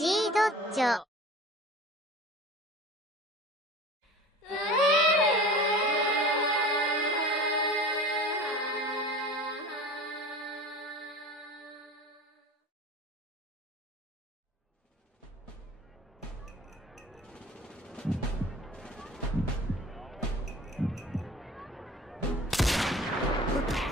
ジードッジョ。